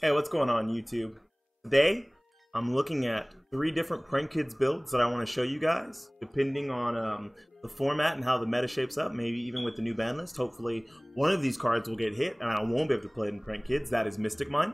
Hey, what's going on YouTube? Today, I'm looking at three different Prank Kids builds that I want to show you guys, depending on um, the format and how the meta shapes up, maybe even with the new ban list. Hopefully, one of these cards will get hit, and I won't be able to play it in Prank Kids. That is Mystic Mine.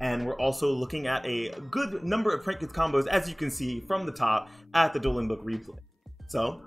And we're also looking at a good number of Prank Kids combos, as you can see from the top at the Dueling Book replay. So,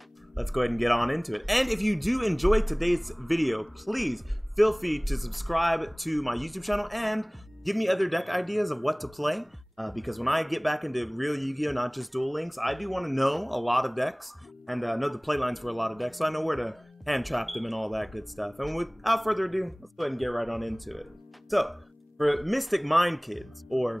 let's go ahead and get on into it. And if you do enjoy today's video, please feel free to subscribe to my YouTube channel and give me other deck ideas of what to play. Uh, because when I get back into real Yu-Gi-Oh, not just Duel Links, I do want to know a lot of decks and uh, know the playlines for a lot of decks, so I know where to hand trap them and all that good stuff. And without further ado, let's go ahead and get right on into it. So, for Mystic Mine Kids, or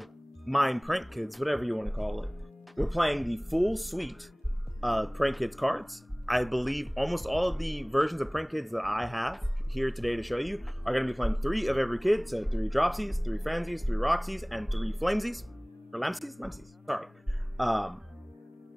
Mine Prank Kids, whatever you want to call it, we're playing the full suite of Prank Kids cards. I believe almost all of the versions of Prank Kids that I have here today to show you are going to be playing three of every kid. So three Dropsies, three Fansies, three Rocksies, and three Flamesies. Or Lampsies? Lampsies, sorry. Um,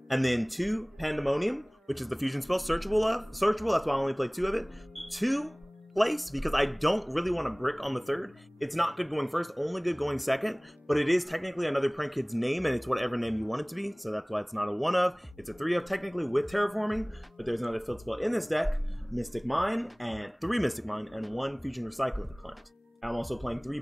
and then two Pandemonium, which is the fusion spell searchable of. Searchable, that's why I only play two of it. Two place because I don't really want to brick on the third. It's not good going first, only good going second, but it is technically another prank kid's name and it's whatever name you want it to be. So that's why it's not a one of. It's a three of technically with terraforming, but there's another field spell in this deck, Mystic Mine, and three Mystic Mine and one fusion recycling plant. I'm also playing three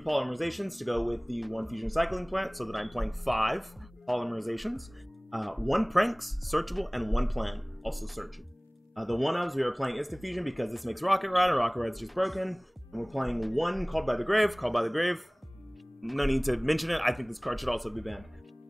polymerizations to go with the one fusion recycling plant so that I'm playing five polymerizations. Uh, one pranks, searchable, and one plan, also searchable. Uh, the one ofs we are playing Instant Fusion because this makes Rocket Ride, and Rocket Ride's just broken. And we're playing one Called by the Grave, Called by the Grave. No need to mention it. I think this card should also be banned.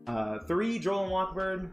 Uh, three Droll and Lockbird,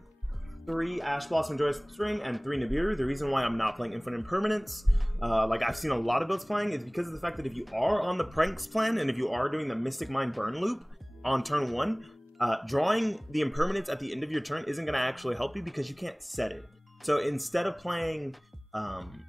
three Ash Blossom Joyous Spring, and three Nibiru. The reason why I'm not playing Infinite Impermanence, uh, like I've seen a lot of builds playing, is because of the fact that if you are on the Pranks plan, and if you are doing the Mystic Mine Burn loop on turn one, uh, drawing the Impermanence at the end of your turn isn't going to actually help you because you can't set it. So instead of playing um,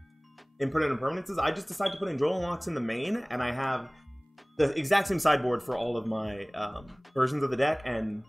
Impermanent Impermanences, I just decide to put in Droll Locks in the main, and I have the exact same sideboard for all of my um, versions of the deck, and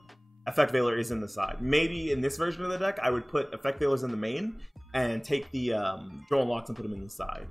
Effect Veiler is in the side. Maybe in this version of the deck, I would put Effect Veilers in the main, and take the um, Droll Locks and put them in the side.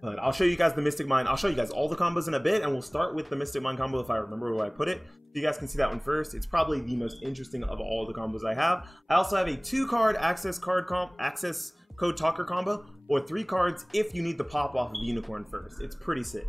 But I'll show you guys the Mystic Mine. I'll show you guys all the combos in a bit, and we'll start with the Mystic Mine combo if I remember where I put it. You guys can see that one first. It's probably the most interesting of all the combos I have. I also have a two-card access card comp access code talker combo, or three cards if you need the pop off of Unicorn first. It's pretty sick.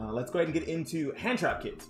Uh, let's go ahead and get into Hand Trap Kit.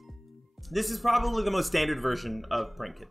This is probably the most standard version of Prank Kids.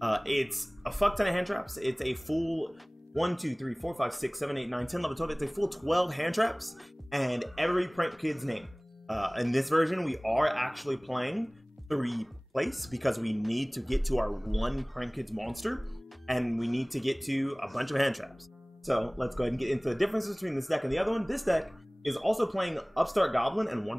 Uh, it's a fuck ton of hand traps. It's a full 1, 2, 3, 4, 5, 6, 7, 8, 9, 10, 11, 12. It's a full 12 hand traps and every prank kid's name. Uh, in this version, we are actually playing three place because we need to get to our one prank kids monster and we need to get to a bunch of hand traps. So let's go ahead and get into the differences between this deck and the other one. This deck is also playing Upstart Goblin and One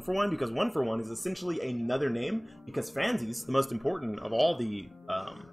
for One because One for One is essentially another name because Fansies, the most important of all the um,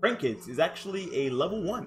prank kids, is actually a level one.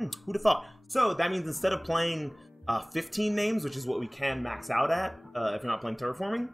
Hmm, who'd have thought? So that means instead of playing uh, 15 names, which is what we can max out at uh, if you're not playing Terraforming,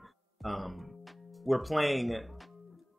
um, we're playing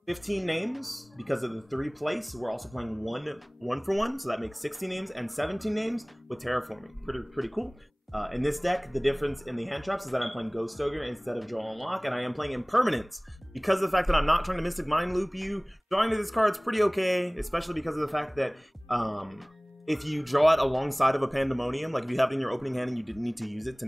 15 names because of the three place. We're also playing one one for one, so that makes 60 names and 17 names with Terraforming. Pretty pretty cool. Uh, in this deck, the difference in the hand traps is that I'm playing Ghost Ogre instead of Droll Lock, and I am playing Impermanence. Because of the fact that I'm not trying to Mystic Mine loop you, drawing to this card is pretty okay, especially because of the fact that um, if you draw it alongside of a pandemonium, like if you have it in your opening hand and you didn't need to use it to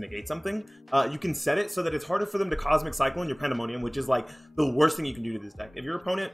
negate something, uh, you can set it so that it's harder for them to Cosmic Cyclone your pandemonium, which is like the worst thing you can do to this deck. If your opponent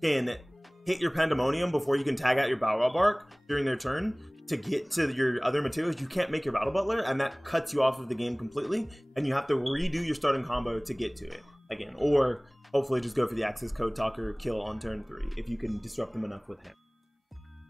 can hit your pandemonium before you can tag out your Bow Bark during their turn to get to your other materials, you can't make your Battle Butler, and that cuts you off of the game completely, and you have to redo your starting combo to get to it again, or hopefully just go for the Access Code Talker kill on turn three if you can disrupt them enough with him.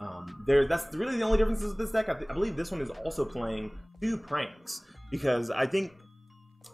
Um, there, that's really the only differences with this deck. I, I, believe this one is also playing two pranks because I think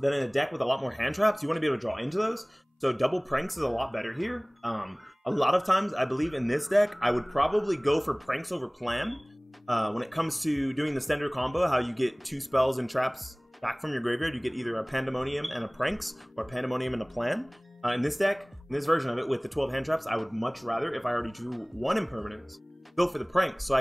that in a deck with a lot more hand traps, you want to be able to draw into those. So double pranks is a lot better here. Um, a lot of times, I believe in this deck, I would probably go for pranks over plan. Uh, when it comes to doing the standard combo, how you get two spells and traps back from your graveyard, you get either a Pandemonium and a Pranks, or a Pandemonium and a Plan. Uh, in this deck, in this version of it, with the 12 hand traps, I would much rather, if I already drew one Impermanence, go for the prank so I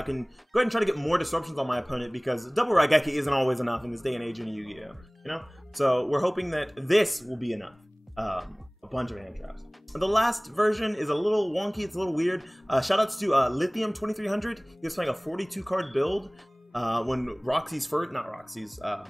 can go ahead and try to get more disruptions on my opponent because double Raigeki isn't always enough in this day and age in Yu-Gi-Oh! You know? So we're hoping that this will be enough. Um, a bunch of hand traps. The last version is a little wonky, it's a little weird. Uh, shoutouts to uh, Lithium 2300. He was playing a 42 card build uh, when Rocksies first, not Rocksies, uh,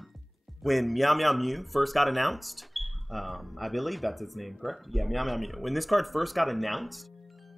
when Meow Meow Mew first got announced. Um, I believe that's its name, correct? Yeah, Meow Meow Mew. When this card first got announced,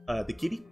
uh, the kitty,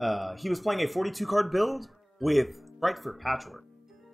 uh, he was playing a 42 card build with Frightfur Patchwork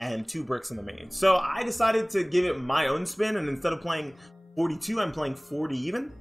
and two bricks in the main. So I decided to give it my own spin, and instead of playing 42, I'm playing 40 even.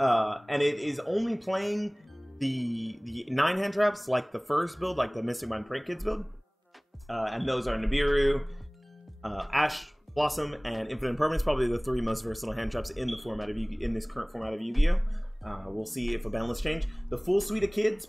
Uh, and it is only playing the the nine hand traps like the first build, like the Mystic Mine Prank Kids build. Uh, and those are Nibiru, uh, Ash Blossom, and Infinite Impermanence, probably the three most versatile hand traps in the format of Yu in this current format of Yu-Gi-Oh! Uh, we'll see if a banlist change. The full suite of kids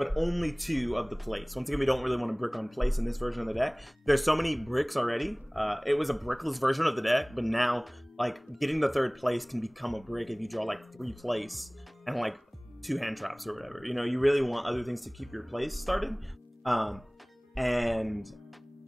but only two of the place. Once again, we don't really want to brick on place in this version of the deck. There's so many bricks already. Uh, it was a brickless version of the deck, but now like getting the third place can become a brick if you draw like three place and like two hand traps or whatever. You know, you really want other things to keep your place started. Um, and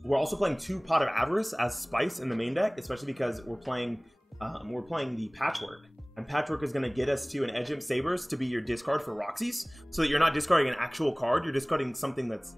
we're also playing two Pot of Avarice as Spice in the main deck, especially because we're playing um, we're playing the Patchwork. And Patchwork is going to get us to an Edge Imp Sabers to be your discard for Rocksies, so that you're not discarding an actual card, you're discarding something that's...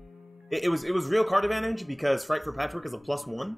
It, it was it was real card advantage because Frightfur Patchwork is a plus one,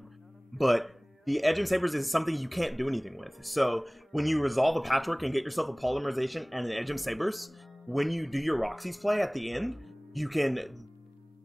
but the Edge Imp Sabers is something you can't do anything with. So when you resolve a Patchwork and get yourself a Polymerization and an Edge Imp Sabers, when you do your Rocksies play at the end, you can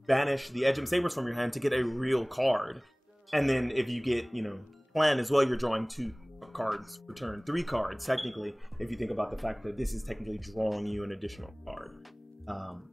banish the Edge Imp Sabers from your hand to get a real card. And then if you get, you know, plan as well, you're drawing two cards per turn. Three cards, technically, if you think about the fact that this is technically drawing you an additional card. Um,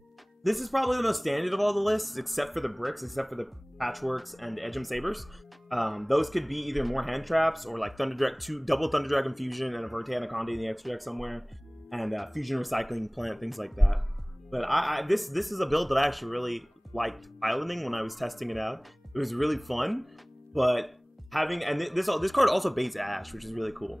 this is probably the most standard of all the lists, except for the bricks, except for the patchworks and Edge Imp Sabers. Um, those could be either more hand traps or like Thunder two double Thunder Dragon Fusion and a Verte Anaconda in the extra deck somewhere, and uh, Fusion Recycling Plant, things like that. But I, I, this this is a build that I actually really liked piloting when I was testing it out. It was really fun, but having and this this card also baits Ash, which is really cool.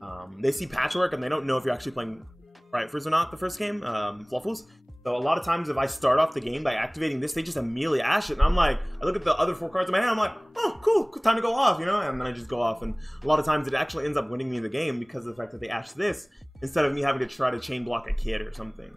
Um, they see Patchwork and they don't know if you're actually playing Frightfurs or not the first game, um, Fluffals. So a lot of times if I start off the game by activating this, they just immediately ash it. And I'm like, I look at the other four cards in my hand, I'm like, oh, cool, time to go off, you know? And then I just go off. And a lot of times it actually ends up winning me the game because of the fact that they ash this instead of me having to try to chain block a kid or something.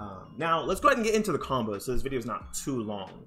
Um, now, let's go ahead and get into the combo so this video is not too long.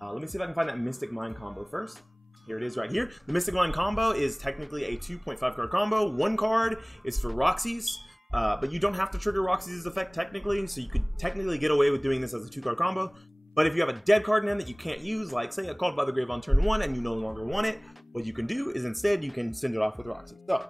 Uh, let me see if I can find that Mystic Mine combo first. Here it is right here. The Mystic Mine combo is technically a 2.5 card combo. One card is for Rocksies, uh, but you don't have to trigger Rocksies effect technically, so you could technically get away with doing this as a two card combo. But if you have a dead card in hand that you can't use, like say a Called by the Grave on turn one and you no longer want it, what you can do is instead you can send it off with Roxy. So,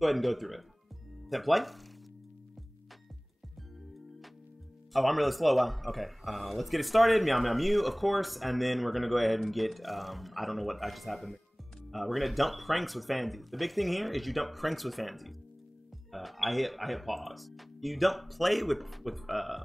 go ahead and go through it. Hit play. Oh, I'm really slow. Wow. Okay. Uh, let's get it started. Meow Meow Mew, of course, and then we're gonna go ahead and get. Um, I don't know what just happened. Uh, we're gonna dump pranks with fansies. The big thing here is you dump pranks with fansies. Uh, I hit I hit pause. You don't play with with uh,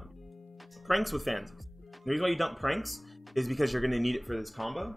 pranks with fansies. The reason why you dump pranks is because you're gonna need it for this combo.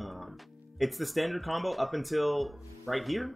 Um, it's the standard combo up until right here,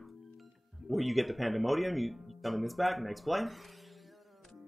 where you get the pandemonium. You, you summon this back. Next play.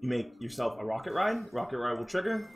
You make yourself a rocket ride. Rocket ride will trigger.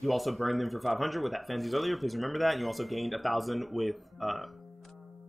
You also burn them for 500 with that fansies earlier. Please remember that. You also gained a thousand with uh,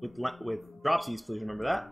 with with dropsies. Please remember that.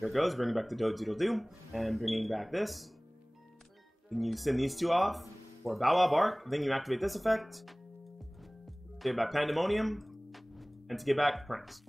There it goes. Bringing back the do do and bringing back this. Then you send these two off for Bow Wow Bark. Then you activate this effect. Get back Pandemonium, and to get back Pranks.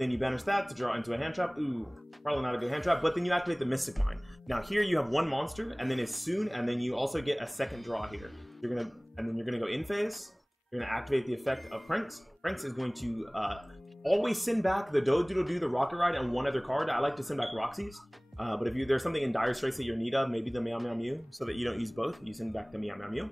Then you banish that to draw into a hand trap. Ooh, probably not a good hand trap, but then you activate the Mystic Mine. Now here you have one monster, and then it's soon, and then you also get a second draw here. You're gonna, and then you're gonna go in phase. You're gonna activate the effect of Pranks. Pranks is going to uh, always send back the Do Do, the Rocket Ride, and one other card. I like to send back Rocksies. Uh, but if you there's something in Dire Straits that you're need of, maybe the Meow Meow Mew, so that you don't use both, you send back the Meow Meow Mew.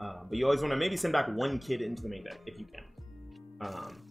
Uh, but you always want to maybe send back one kid into the main deck if you can. Um,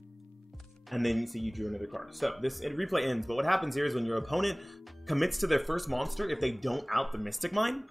and then you see you drew another card. So this replay ends, but what happens here is when your opponent commits to their first monster, if they don't out the Mystic Mine,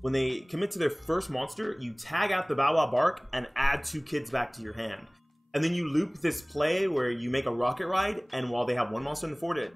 when they commit to their first monster, you tag out the Bow Wow Bark and add two kids back to your hand. And then you loop this play where you make a rocket ride, and while they have one monster on the board,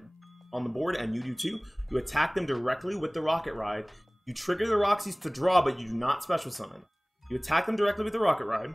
on the board and you do too, you attack them directly with the rocket ride. You trigger the Rocksies to draw, but you do not special summon. You attack them directly with the rocket ride.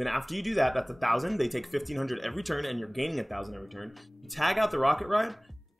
Then after you do that, that's a thousand. They take fifteen hundred every turn, and you're gaining a thousand every turn. You tag out the rocket ride,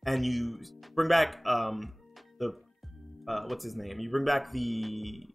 and you bring back um, the uh, what's his name? You bring back the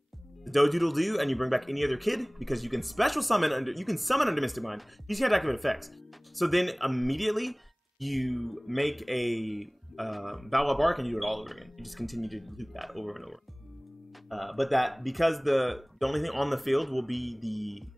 the Dodoodle Doo, and you bring back any other kid because you can special summon under you can summon under Mystic Mine. You just can't activate effects. So then immediately you make a uh, Bow Wow Bark and you do it all over again. You just continue to loop that over and over. Uh, but that because the the only thing on the field will be the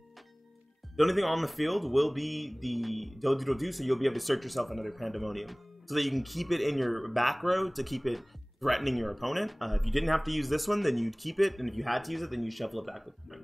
the only thing on the field will be the Dodoodle Do, so you'll be able to search yourself another Pandemonium so that you can keep it in your back row to keep it threatening your opponent. Uh, if you didn't have to use this one, then you'd keep it, and if you had to use it, then you shuffle it back with the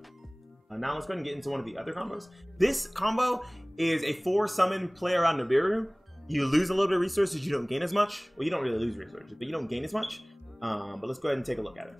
uh, now let's go ahead and get into one of the other combos. This combo is a four summon play around Nibiru. You lose a little bit of resources, you don't gain as much. Well, you don't really lose resources, but you don't gain as much. Um, but let's go ahead and take a look at it.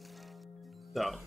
So,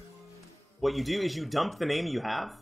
what you do is you dump the name you have.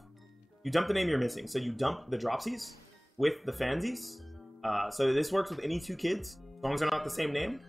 You dump the name you're missing. So you dump the Dropsies with the Fansies. Uh, so this works with any two kids, as long as they're not the same name.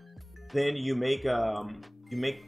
Then you make um, you make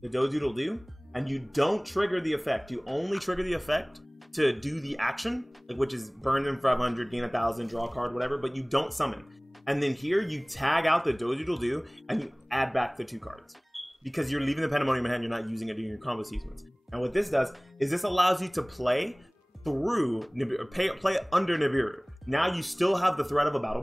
the Dodoodle Doo, and you don't trigger the effect. You only trigger the effect to do the action, like which is burn them 500, gain a thousand, draw a card, whatever. But you don't summon. And then here you tag out the Dodoodle do, and you add back the two cards because you're leaving the Pandemonium in hand, you're not using it during your combo sequence. And what this does is this allows you to play through Nibiru, play, under Nibiru. Now you still have the threat of a Battle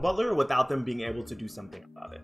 Butler without them being able to do something about it.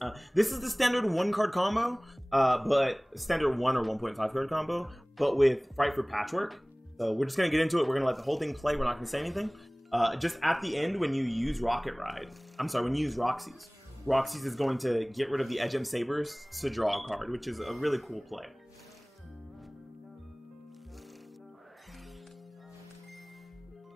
Uh, this is the standard one card combo, uh, but standard one or 1.5 card combo, but with Frightfur Patchwork. So we're just gonna get into it. We're gonna let the whole thing play. We're not gonna say anything. Uh, just at the end, when you use Rocket Ride, I'm sorry, when you use Rocksies, Rocksies is going to get rid of the Edge Imp Sabers to draw a card, which is a really cool play.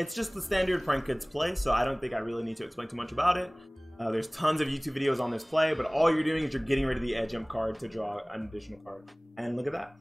It's just the standard Prank Kids play, so I don't think I really need to explain too much about it. Uh, there's tons of YouTube videos on this play, but all you're doing is you're getting rid of the Edge Imp card to draw an additional card. And look at that.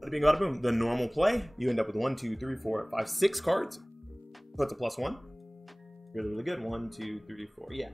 Bada bing, bada boom. The normal play, you end up with one, two, three, four, five, six cards. So it's a plus one. Really, really good. One, two, three, four. Yeah.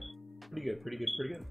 Pretty good, pretty good, pretty good.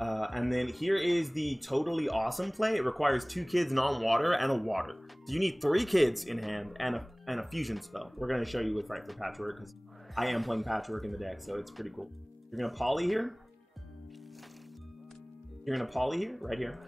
Uh, and then here is the totally awesome play. It requires two kids non-water and a water. So you need three kids in hand and a, and a fusion spell. We're going to show you with Frightfur Patchwork because I am playing Patchwork in the deck, so it's pretty cool. You're going to poly here. You're going to poly here, right here.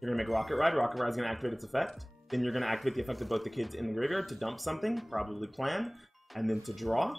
You're going to make Rocket Ride. Rocket Ride is going to activate its effect. Then you're going to activate the effect of both the kids in the graveyard to dump something, probably plan, and then to draw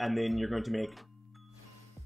and then you're going to make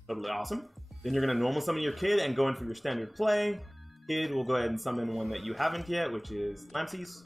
totally awesome. Then you're going to normal summon your kid and go in for your standard play. Kid will go ahead and summon one that you haven't yet, which is Lampsies.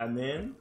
And then,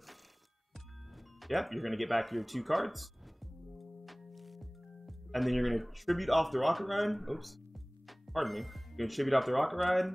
yep, you're going to get back your two cards. And then you're going to tribute off the Rocket Ride. Oops. Pardon me. You're going to tribute off the Rocket Ride.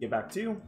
Get back two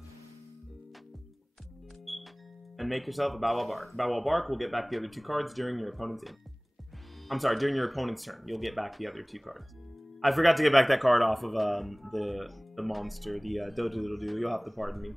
and make yourself a Bow Bark. Bow Bark will get back the other two cards during your opponent's in. I'm sorry, during your opponent's turn, you'll get back the other two cards. I forgot to get back that card off of um, the the monster, the uh, Dodoodle Doo. You'll have to pardon me.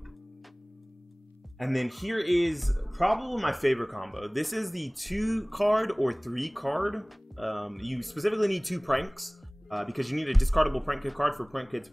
And then here is probably my favorite combo. This is the two card or three card. Um, you specifically need two pranks uh, because you need a discardable prank kid card for prank kids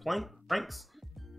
pranks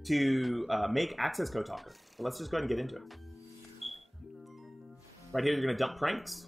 to uh, make access code talker. So let's just go ahead and get into it. Right here, you're to dump Pranks.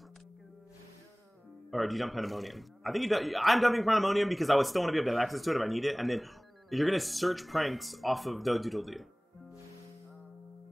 Or do you dump Pandemonium? I think you dump, I'm dumping Pandemonium because I would still want to be able to have access to it if I need it. And then you're to search Pranks off of Dodoodle Doo.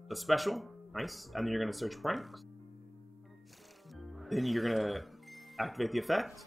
The special. Nice. And then you're to search Pranks. Then you're to activate the effect.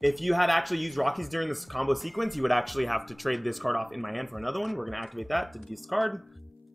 If you had actually used Rocksies during this combo sequence, you would actually have to trade this card off in my hand for another one. We're going to activate that to discard.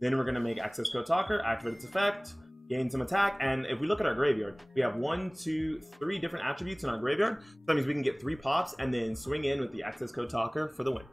Then we're going to make Access Code Talker, activate its effect, gain some attack, and if we look at our graveyard, we have one, two, three different attributes in our graveyard. So that means we can get three pops and then swing in with the Access Code Talker for the win.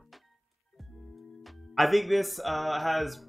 I think this uh, has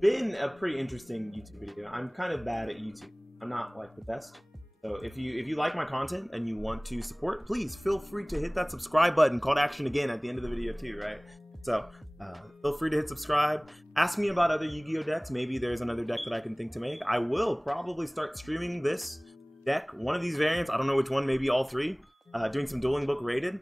been a pretty interesting YouTube video. I'm kind of bad at YouTube. I'm not like the best. So if you if you like my content and you want to support, please feel free to hit that subscribe button, call to action again at the end of the video too, right? So uh, feel free to hit subscribe. Ask me about other Yu-Gi-Oh decks. Maybe there's another deck that I can think to make. I will probably start streaming this deck, one of these variants. I don't know which one. Maybe all three. Uh, doing some Dueling Book rated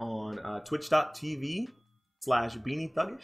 on uh, Twitch.tv slash Beanie Thuggish,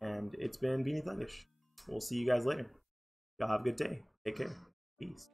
and it's been Beanie Thuggish. we'll see you guys later. Y'all have a good day. Take care. Peace.